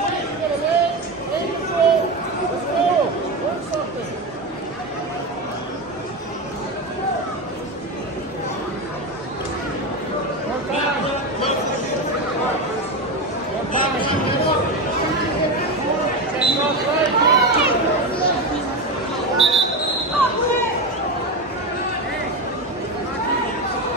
Get away!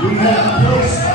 We have